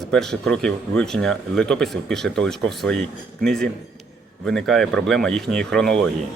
З перших кроків вивчення литописів, пише Толочко в своїй книзі, виникає проблема їхньої хронології.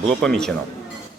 Було помічено,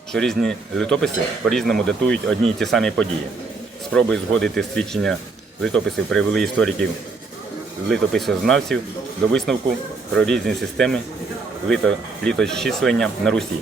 що різні литописи по-різному датують одні й ті самі події. Спроби згодити свідчення литописів привели істориків литописознавців до висновку про різні системи лито, літочислення на Русі.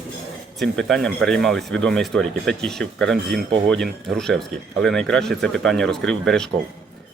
Цим питанням переймались відомі історики Татіщев, Карамзін, Погодін, Грушевський. Але найкраще це питання розкрив Бережков.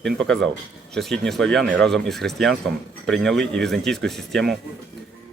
Він показав, що східні слов'яни разом із християнством прийняли і візантійську систему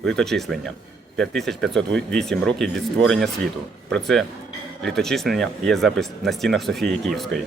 литочислення 5508 років від створення світу. Про це літочислення є запис на стінах Софії Київської.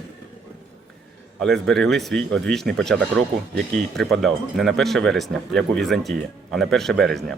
Але зберегли свій одвічний початок року, який припадав не на 1 вересня, як у Візантії, а на 1 березня.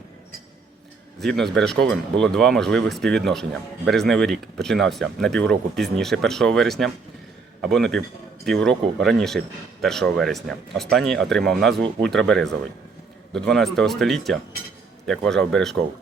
Згідно з Бережковим, було два можливих співвідношення. Березневий рік починався на півроку пізніше 1 вересня або на пів, півроку раніше 1 вересня. Останній отримав назву ультраберезовий. До 12 століття, як вважав Бережков,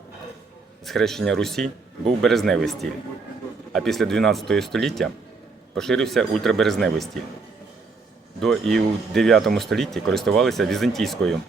схрещення Русі був березневий стіль, а після 12 століття поширився ультраберезневий стіль. До і у 9 столітті користувалися візантійською,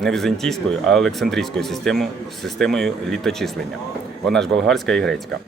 не візантійською, а олександрійською системою, системою літочислення. Вона ж болгарська і грецька,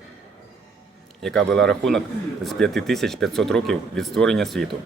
яка вела рахунок з 5500 років від створення світу.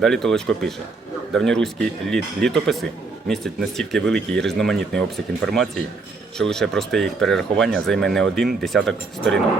Далі Толочко пише: давньоруські літ- літописи містять настільки великий і різноманітний обсяг інформації, що лише просте їх перерахування займе не один десяток сторінок.